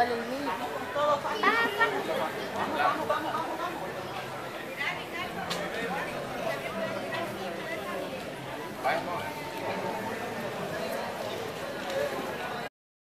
Valumi. Bye.